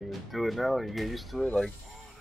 You do it now, you get used to it. Like,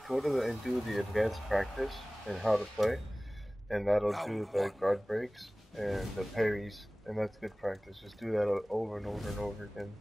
go to the, and do the advanced practice and how to play, and that'll do the guard breaks and the parries, and that's good practice. Just do that over and over and over again.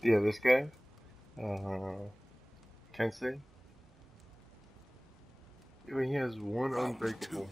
Yeah, this guy, uh, Kensei. I mean, he has one unbreakable.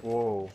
Whoa.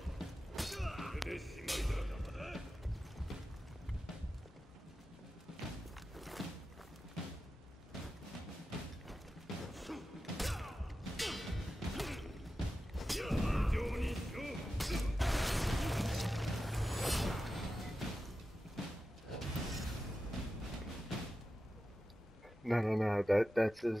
No, no, no. That that's his.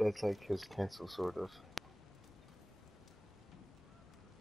That's like his cancel, sort of.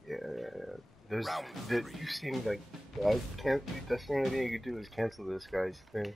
Yeah, yeah, yeah. There's, there, you've seen like, I can't. That's the only thing you can do is cancel this guy's thing.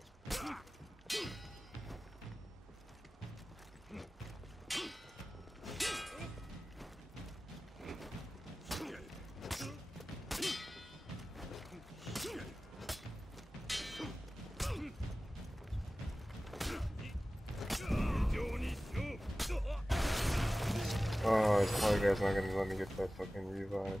Oh, this power guy's not gonna let me get that fucking revive.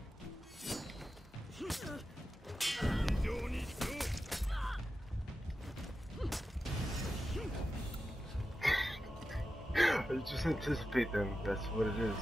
I just anticipate them, that's what it is.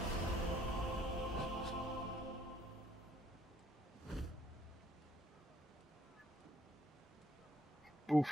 Oof.